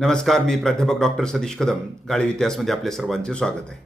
नमस्कार मी प्राध्यापक डॉक्टर सतीश कदम. गाळी इतिहासमध्ये आपल्या सर्वांचे स्वागत आहे.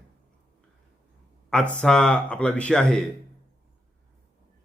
आजचा आपला विषय आहे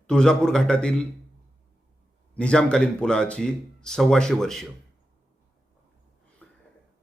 तुळजापूर घाटातील निजामकालीन पुलाची सव्वाशे वर्ष.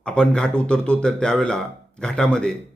आपण घाट उतरतो तर त्यावेळेला घाटामध्ये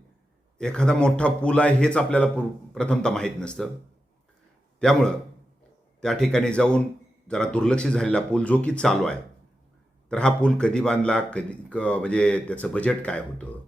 एखादा मोठा पूल आहे हेच आपल्याला प्रथमतः माहीत नसतं. त्यामुळं त्या ठिकाणी जाऊन जरा दुर्लक्षित झालेला पूल जो की चालू आहे तर हा पूल कधी बांधला कधी क म्हणजे त्याचं बजेट काय होतं?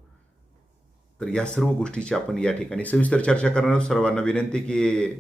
तर या सर्व गोष्टीची आपण या ठिकाणी सविस्तर चर्चा करणार सर्वांना विनंती की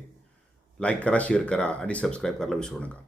लाईक करा शेअर करा आणि सबस्क्राईब करायला विसरू नका.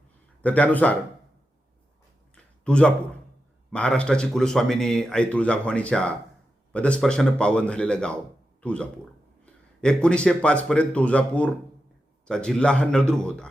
तर त्यानुसार तुळजापूर महाराष्ट्राची कुलस्वामिनी आई तुळजाभवानीच्या पदस्पर्शानं पावन झालेलं गाव तुळजापूर. एकोणीसशे पाचपर्यंत तुळजापूरचा जिल्हा हा नळदुर्ग होता.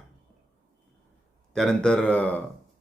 त्यानंतर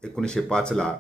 एकोणीसशे पाचला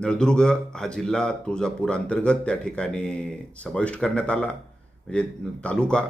नळदुर्ग हा जिल्हा तुळजापूर अंतर्गत त्या ठिकाणी समाविष्ट करण्यात आला म्हणजे तालुका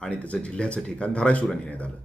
आणि त्याचं जिल्ह्याचं ठिकाण धाराशिवला नेण्यात आलं.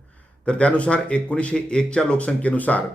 तर त्यानुसार एकोणीसशे एकच्या लोकसंख्येनुसार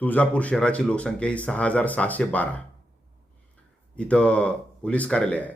तुळजापूर शहराची लोकसंख्या ही सहा हजार सहाशे बारा. इथं पोलीस कार्यालय आहे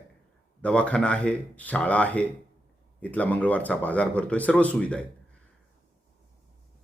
दवाखाना आहे शाळा आहे इथला मंगळवारचा बाजार भरतो आहे सर्व सुविधा आहेत.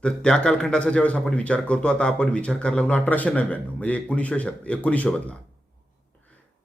तर त्या कालखंडाचा ज्यावेळेस आपण विचार करतो आता आपण विचार करायला लागलो अठराशे नव्याण्णव म्हणजे एकोणीसशे शत एकोणीसशे बदला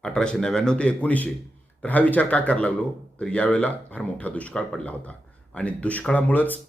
अठराशे नव्याण्णव ते एकोणीसशे. तर हा विचार का करायला लागलो? तर यावेळेला फार मोठा दुष्काळ पडला होता. आणि दुष्काळामुळंच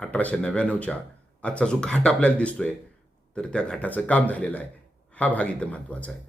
अठराशे नव्याण्णवच्या आजचा जो घाट आपल्याला दिसतोय तर त्या घाटाचं काम झालेलं आहे. हा भाग इथं महत्त्वाचा आहे.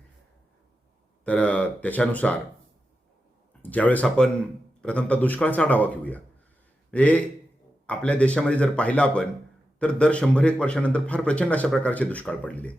तर त्याच्यानुसार ज्यावेळेस आपण प्रथमतः दुष्काळाचा आढावा घेऊया. म्हणजे आपल्या देशामध्ये जर पाहिलं आपण तर दर शंभर एक वर्षानंतर फार प्रचंड अशा प्रकारचे दुष्काळ पडलेले आहेत.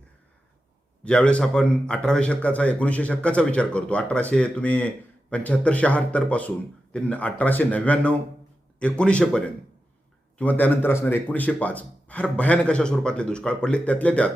ज्यावेळेस आपण अठराव्या शतकाचा एकोणीसशे शतकाचा विचार करतो अठराशे तुम्ही पंच्याहत्तर शहात्तरपासून ते अठराशे नव्याण्णव एकोणीसशेपर्यंत किंवा त्यानंतर असणारे एकोणीसशे पाच फार भयानक अशा स्वरूपातले दुष्काळ पडले त्यातल्या त्यात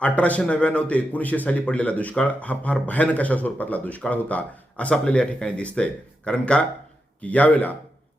अठराशे नव्याण्णव ते एकोणीसशे साली पडलेला दुष्काळ हा फार भयानक अशा स्वरूपातला दुष्काळ होता असं आपल्याला या ठिकाणी दिसतंय. कारण का? की यावेळेला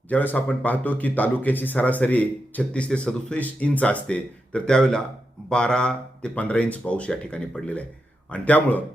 ज्यावेळेस आपण पाहतो की तालुक्याची सरासरी छत्तीस ते सदुसष्ट इंच असते तर त्यावेळेला बारा ते पंधरा इंच पाऊस या ठिकाणी पडलेला आहे. आणि त्यामुळं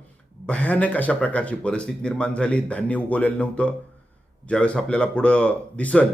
भयानक अशा प्रकारची परिस्थिती निर्माण झाली. धान्य उगवलेलं नव्हतं. ज्यावेळेस आपल्याला पुढं दिसल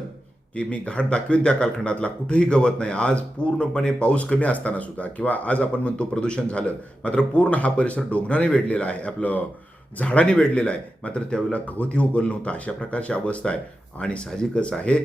की मी घाट दाखवेन त्या कालखंडातला कुठेही गवत नाही. आज पूर्णपणे पाऊस कमी असताना सुद्धा किंवा आज आपण म्हणतो प्रदूषण झालं मात्र पूर्ण हा परिसर डोंगराने वेढलेला आहे. आपलं झाडाने वेढलेला आहे. मात्र त्यावेळेला गवतही उगल नव्हतं. अशा प्रकारची अवस्था आहे. आणि साहजिकच आहे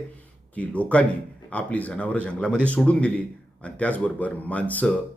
की लोकांनी आपली जनावरं जंगलामध्ये सोडून दिली आणि त्याचबरोबर माणसं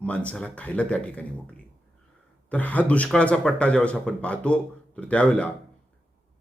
माणसाला खायला त्या ठिकाणी उठली. तर हा दुष्काळाचा पट्टा ज्यावेळेस आपण पाहतो तर त्यावेळेला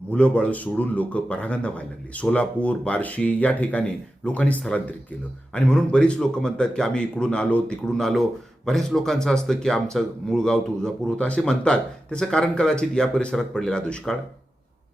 मुलं बाळं सोडून लोक परागंदा व्हायला लागली. सोलापूर बार्शी या ठिकाणी लोकांनी स्थलांतरित केलं. आणि म्हणून बरीच लोक म्हणतात की आम्ही इकडून आलो तिकडून आलो. बऱ्याच लोकांचं असतं की आमचं मूळ गाव तुळजापूर होतं असे म्हणतात. त्याचं कारण कदाचित या परिसरात पडलेला दुष्काळ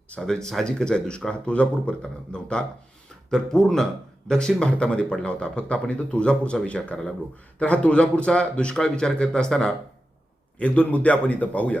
साधा साहजिकच आहे दुष्काळ हा तुळजापूर तुळजापूरपर्यंत नव्हता. तर पूर्ण दक्षिण भारतामध्ये पडला होता. फक्त आपण इथं तुळजापूरचा विचार करायला लागलो. तर हा तुळजापूरचा दुष्काळ विचार करत असताना एक दोन मुद्दे आपण इथं पाहूया.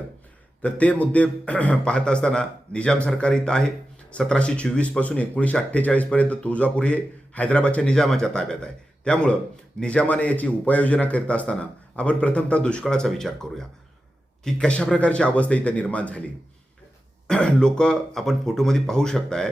तर ते मुद्दे पाहत असताना निजाम सरकार इथं आहे. सतराशे चोवीसपासून एकोणीसशे अठ्ठेचाळीसपर्यंत तुळजापूर हे हैदराबादच्या निजामाच्या ताब्यात आहे. त्यामुळं निजामाने याची उपाययोजना करत असताना आपण प्रथमतः दुष्काळाचा विचार करूया. की कशा प्रकारची अवस्था इथे निर्माण झाली? लोक आपण फोटोमध्ये पाहू शकताय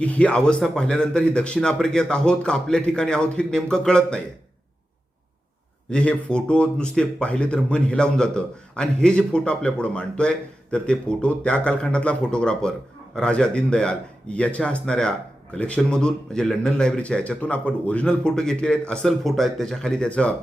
की ही अवस्था पाहिल्यानंतर ही दक्षिण आफ्रिकेत आहोत का आपल्या ठिकाणी आहोत हे नेमकं कळत नाही म्हणजे हे फोटो नुसते पाहिले तर मन हेलावून जातं. आणि हे जे फोटो आपल्या पुढे मांडतोय तर ते फोटो त्या कालखंडातला फोटोग्राफर राजा दीनदयाल याच्या असणाऱ्या कलेक्शनमधून म्हणजे लंडन लायब्ररीच्या याच्यातून आपण ओरिजिनल फोटो घेतलेले आहेत असल फोटो आहेत त्याच्याखाली त्याचं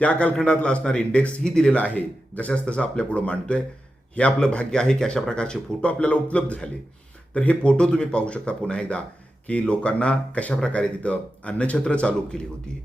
त्या कालखंडातला असणारा इंडेक्सही दिलेला आहे जशाच तसं आपल्या पुढं मांडतोय. हे आपलं भाग्य आहे की अशा प्रकारचे फोटो आपल्याला उपलब्ध झाले. तर हे फोटो तुम्ही पाहू शकता पुन्हा एकदा की लोकांना कशा प्रकारे तिथं अन्नछत्र चालू केली होती.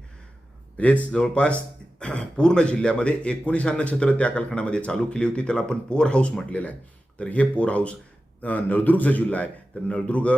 म्हणजे जवळपास पूर्ण जिल्ह्यामध्ये एकोणीस अन्नछत्र त्या कालखंडामध्ये चालू केली होती त्याला आपण पोर हाऊस म्हटलेलं आहे. तर हे पोर हाऊस नळदुर्ग जो जिल्हा आहे. तर नळदुर्ग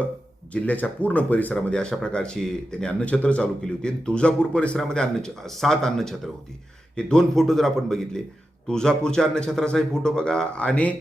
जिल्ह्याच्या पूर्ण परिसरामध्ये अशा प्रकारची त्यांनी अन्नछत्र चालू केली होती. आणि तुळजापूर परिसरामध्ये अन्न सात अन्नछत्र होती. हे दोन फोटो जर आपण बघितले तुळजापूरच्या अन्नछत्राचाही फोटो बघा आणि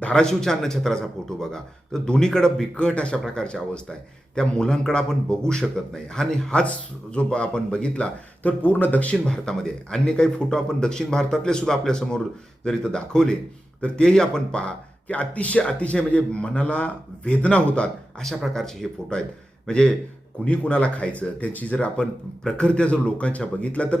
धाराशिवच्या अन्नछत्राचा फोटो बघा. तर दोन्हीकडं बिकट अशा प्रकारची अवस्था आहे. त्या मुलांकडं आपण बघू शकत नाही. आणि हाच जो आपण बघितला तर पूर्ण दक्षिण भारतामध्ये आहे. अन्य काही फोटो आपण दक्षिण भारतातले सुद्धा आपल्यासमोर जर इथं दाखवले तर तेही आपण पहा. की अतिशय अतिशय म्हणजे मनाला वेदना होतात अशा प्रकारचे हे फोटो आहेत. म्हणजे कुणी कुणाला खायचं त्यांची जर आपण प्रकृत्या जर लोकांच्या बघितल्या तर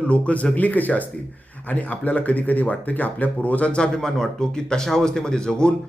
लोक जगली कशी असतील? आणि आपल्याला कधी कधी वाटतं की आपल्या पूर्वजांचा अभिमान वाटतो की तशा अवस्थेमध्ये जगून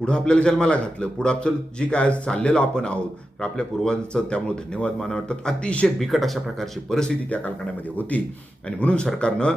पुढं आपल्याला जन्माला घातलं. पुढं आपलं जी काय आज चाललेलं आपण आहोत तर आपल्या पूर्वांचं त्यामुळे धन्यवाद माना वाटतात अतिशय बिकट अशा प्रकारची परिस्थिती त्या कालखंडामध्ये होती. आणि म्हणून सरकारनं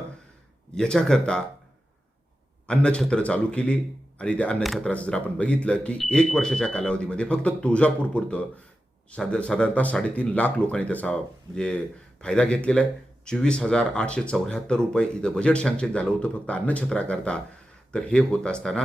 याच्याकरता अन्नछत्र चालू केली. आणि त्या अन्नछत्राचं जर आपण बघितलं की एक वर्षाच्या कालावधीमध्ये फक्त तुळजापूरपुरतं साध साधारणतः साडेतीन लाख लोकांनी त्याचा म्हणजे फायदा घेतलेला आहे. चोवीस हजार आठशे चौऱ्याहत्तर रुपये इथं बजेट सँक्शन झालं होतं फक्त अन्नछत्राकरता. तर हे होत असताना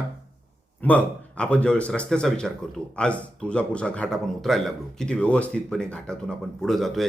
मग आपण ज्यावेळेस रस्त्याचा विचार करतो आज तुळजापूरचा घाट आपण उतरायला लागलो किती व्यवस्थितपणे घाटातून आपण पुढं जातोय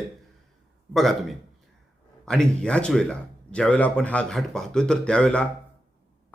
बघा तुम्ही. आणि ह्याच वेळेला ज्यावेळेला आपण हा घाट पाहतोय तर त्यावेळेला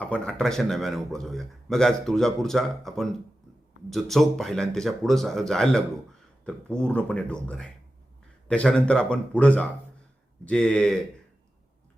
आपण अठराशे नव्याण्णव जाऊया. मग आज तुळजापूरचा आपण जो चौक पाहिला आणि त्याच्या पुढं जा जायला लागलो तर पूर्णपणे डोंगर आहे. त्याच्यानंतर आपण पुढं जा. जे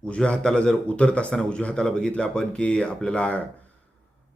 उजव्या हाताला जर उतरत असताना उजव्या हाताला बघितलं आपण की आपल्याला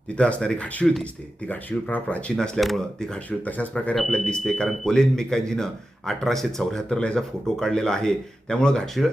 तिथं असणारी घाटशीळ दिसते. ती घाटशीळ फार प्राचीन असल्यामुळं ती घाटशीळ तशाच प्रकारे आपल्याला दिसते. कारण कोलेन मेकांजीनं अठराशे चौऱ्याहत्तरला याचा फोटो काढलेला आहे. त्यामुळं घाटशीळ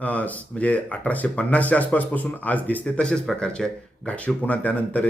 म्हणजे अठराशे पन्नासच्या आसपासपासून आज दिसते तसेच प्रकारचे आहे. घाटशीळ पुन्हा त्यानंतर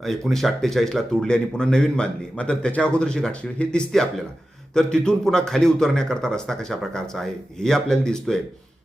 एकोणीसशे अठ्ठेचाळीसला तोडली आणि पुन्हा नवीन बांधली. मात्र त्याच्या अगोदरची घाटशीळ हे दिसते आपल्याला. तर तिथून पुन्हा खाली उतरण्याकरता रस्ता कशा प्रकारचा आहे हेही आपल्याला दिसतोय.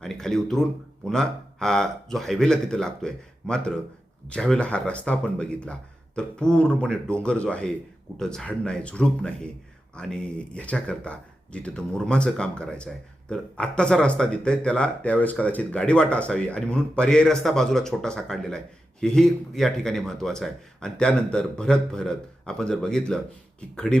आणि खाली उतरून पुन्हा हा जो हायवेला तिथं लागतोय. मात्र ज्यावेळेला हा रस्ता आपण बघितला तर पूर्णपणे डोंगर जो आहे कुठं झाड नाही झुडूप नाही. आणि याच्याकरता जिथे तो मुरमाचं काम करायचं आहे तर आत्ताचा रस्ता दिसतोय त्याला त्यावेळेस कदाचित गाडीवाटा असावी. आणि म्हणून पर्यायी रस्ता बाजूला छोटासा काढलेला आहे. हेही या ठिकाणी महत्त्वाचं आहे. आणि त्यानंतर भरत भरत आपण जर बघितलं की खडी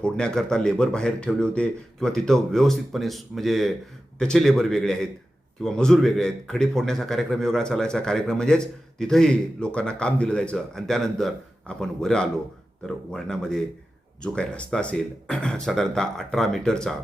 फोडण्याकरता लेबर बाहेर ठेवले होते किंवा तिथं व्यवस्थितपणे म्हणजे त्याचे लेबर वेगळे आहेत किंवा मजूर वेगळे आहेत. खडी फोडण्याचा कार्यक्रम वेगळा चालायचा. कार्यक्रम म्हणजेच तिथंही लोकांना काम दिलं जायचं. आणि त्यानंतर आपण वर आलो तर वळणामध्ये जो काही रस्ता असेल साधारणतः अठरा मीटरचा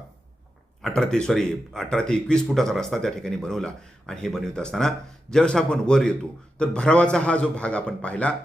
अठरा ते सॉरी अठरा ते एकवीस फुटाचा रस्ता त्या ठिकाणी बनवला आणि हे बनवत असताना ज्यावेळेस आपण वर येतो तर भरावाचा हा जो भाग आपण पाहिला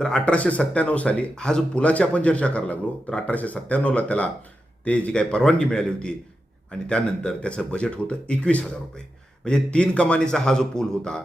तर अठराशे सत्त्याण्णव साली हा जो पुलाची आपण चर्चा करायला लागलो तर अठराशे सत्त्याण्णवला त्याला ते जी काही परवानगी मिळाली होती आणि त्यानंतर त्याचं बजेट होतं एकवीस हजार रुपये. म्हणजे तीन कमानीचा हा जो पूल होता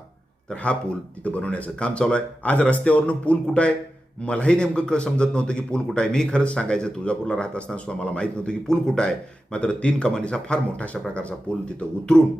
तर हा पूल तिथं बनवण्याचं काम चालू आहे. आज रस्त्यावरनं पूल कुठं आहे? मलाही नेमकं क- समजत नव्हतं की पूल कुठं आहे. मी खरंच सांगायचं तुळजापूरला राहत असताना सुद्धा मला माहीत नव्हतं की पूल कुठं आहे. मात्र तीन कमानीचा फार मोठा अशा प्रकारचा पूल तिथं उतरून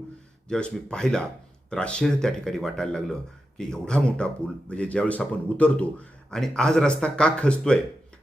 ज्यावेळेस मी पाहिला तर आश्चर्य त्या ठिकाणी वाटायला लागलं की एवढा मोठा पूल म्हणजे ज्यावेळेस आपण उतरतो आणि आज रस्ता का खचतोय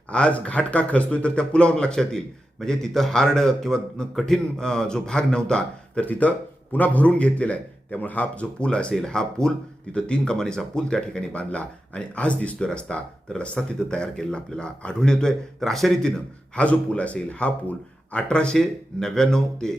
आज घाट का खचतोय तर त्या पुलावरून लक्षात येईल. म्हणजे तिथं हार्ड किंवा कठीण जो भाग नव्हता तर तिथं पुन्हा भरून घेतलेला आहे. त्यामुळे हा जो पूल असेल हा पूल तिथं तीन कमानीचा पूल त्या ठिकाणी बांधला आणि आज दिसतोय रस्ता. तर रस्ता तिथं तयार केलेला आपल्याला आढळून येतोय. तर अशा रीतीनं हा जो पूल असेल हा पूल अठराशे नव्याण्णव ते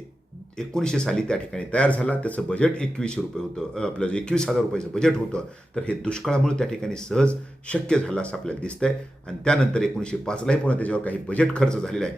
एकोणीसशे साली त्या ठिकाणी तयार झाला. त्याचं बजेट एकवीसशे रुपये होतं आपलं एकवीस हजार रुपयाचं बजेट होतं. तर हे दुष्काळामुळे त्या ठिकाणी सहज शक्य झालं असं आपल्याला दिसतंय. आणि त्यानंतर एकोणीसशे पाचलाही पुन्हा त्याच्यावर काही बजेट खर्च झालेला आहे.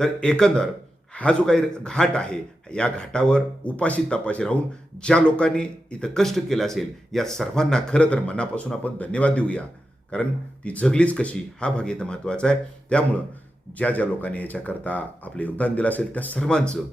तर एकंदर हा जो काही घाट आहे या घाटावर उपाशी तपाशी राहून ज्या लोकांनी इथं कष्ट केलं असेल या सर्वांना खरं तर मनापासून आपण धन्यवाद देऊया. कारण ती जगलीच कशी हा भाग इथं महत्त्वाचा आहे. त्यामुळं ज्या ज्या लोकांनी याच्याकरता आपलं योगदान दिलं असेल त्या सर्वांचं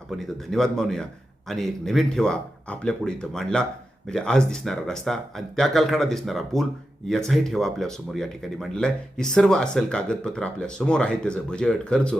आपण इथं धन्यवाद मानूया. आणि एक नवीन ठेवा आपल्यापुढे इथं मांडला. म्हणजे आज दिसणारा रस्ता आणि त्या कालखंडात दिसणारा पूल याचाही ठेवा आपल्यासमोर या ठिकाणी मांडलेला आहे. ही सर्व असेल कागदपत्र आपल्यासमोर आहे त्याचं बजेट खर्च.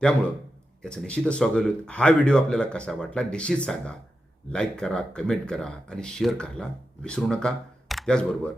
त्यामुळं याचं निश्चितच स्वागत हा व्हिडिओ आपल्याला कसा वाटला निश्चित सांगा. लाईक करा कमेंट करा आणि शेअर करायला विसरू नका. त्याचबरोबर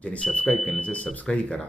ज्यांनी सबस्क्राईब केलं नसेल सबस्क्राईब करा.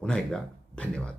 पुन्हा एकदा धन्यवाद.